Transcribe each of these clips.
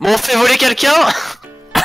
On fait voler quelqu'un.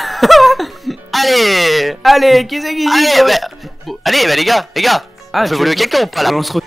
Allez. Allez, qui c'est qui dit Allez, bah, bon, allez, bah les gars, les gars Ah, On fait voler quelqu'un ou pas là On se re-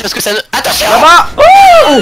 Parce que ça ne... Attention Là-bas Oh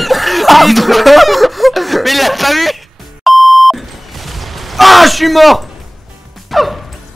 Mais il l'a pas vu. Ah, je suis mort.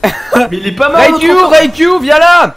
Mais il est pas mort Raikou, l'autre Raikou, viens là.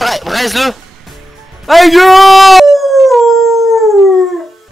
Ouais, braise-le Raikou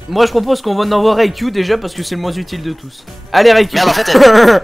Moi je propose qu'on envoie Raikou déjà parce que c'est le moins utile de tous. Allez Raikou Merde, en fait, elle...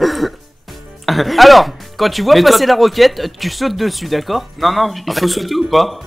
Alors, quand tu vois Mais toi- passer la roquette, tu sautes dessus, d'accord? Non, non, il faut sauter ou pas?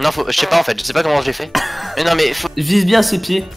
Non, faut... je sais pas en fait, je sais pas comment j'ai fait. Mais non, mais faut... Vise bien ses pieds.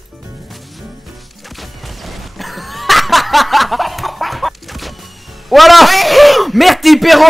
Voilà Merde t'es perro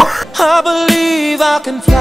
Leave, I can fly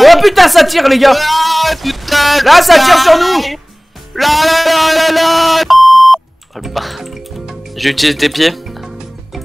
Oh putain ça tire les gars Ah, putain Là, ça tire sur nous. La la la la la Oh, le pas. J'ai utilisé tes pieds.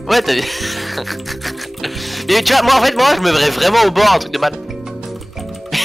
Ouais, t'as vu Mais tu vois, moi en fait, moi je me verrais vraiment au bord, un truc de mal.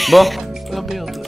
Bon, Oh merde.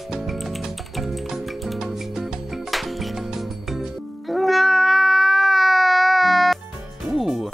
ouh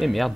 Et merde.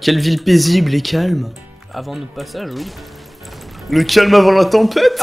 Quelle ville paisible et calme. Avant notre passage, oui. Le calme avant la tempête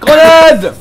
Grenade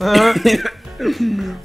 Hein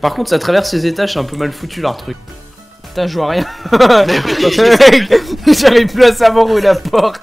Par contre, ça traverse les étages, c'est un peu mal foutu leur truc. Putain, je vois rien. J'arrive plus à savoir où est la porte.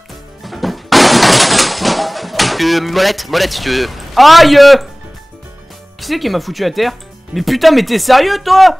Euh, molette, molette si tu veux. Aïe Qui c'est qui m'a foutu à terre? Mais putain, mais t'es sérieux toi?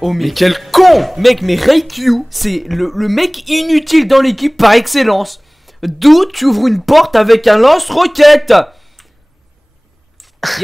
Oh Mais mais quel con mec, mais Raikou, c'est le, le mec inutile dans l'équipe par excellence. D'où tu ouvres une porte avec un lance-roquette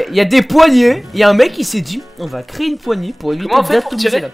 Il y, a des poignées, il y a un mec qui s'est dit on va créer une poignée pour éviter d'atomiser tirer la-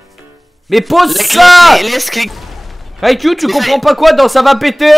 Mais pose Laisse ça Laisse tu Mais comprends pas quoi dans ça va péter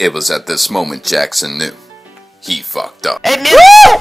It was at this moment Jackson knew. He fucked up. Eh merde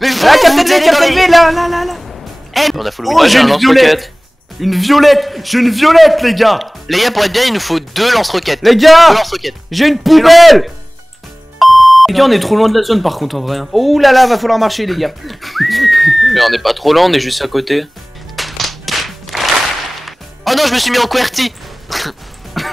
Mais vous, Là, vous Captain V, Captain les- V, là, là, là, là On a full Oh, j'ai un une lance-roquette. violette Une violette J'ai une violette, les gars Les gars, pour être bien, il nous faut deux lance-roquettes. Les gars lance-roquettes. J'ai une poubelle Les gars, on est trop loin de la zone par contre, en vrai. hein. Oh là là, va falloir marcher les gars. Mais on n'est pas trop lent, on est juste à côté. Oh non, je me suis mis en QWERTY.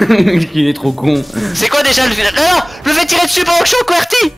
Il est trop con. C'est quoi déjà le. Non, non, je me fais tirer dessus pendant que je suis en QWERTY.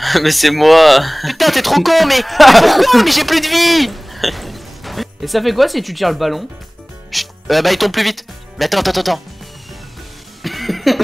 Mais c'est moi. Putain, t'es trop con, mais. mais pourquoi Mais j'ai plus de vie. Et ça fait quoi si tu tires le ballon Chut, euh, bah, il tombe plus vite. Mais attends, attends, attends. non,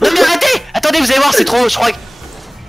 mais arrêtez Attendez, vous allez voir, c'est trop. Je crois que.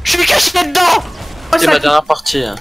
Je suis caché dedans C'est ma dernière partie. hein.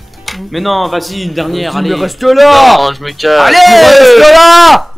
Mais non, vas-y, une dernière, Tu allez. me restes là Non, je me casse. Allez Tu restes là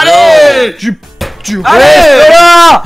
Allez Tu, tu Allez restes là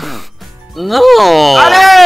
Non. Allez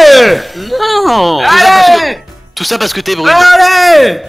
Non. Allez Tout ça parce que t'es brune. Allez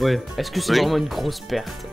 Ouais. Est-ce que c'est Oui. vraiment une grosse perte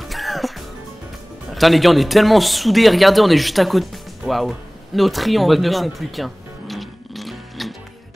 Putain, les gars, on est tellement soudés, regardez, on est juste à côté. Waouh Nos triangles ne font plus qu'un.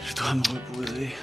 Je dois me reposer.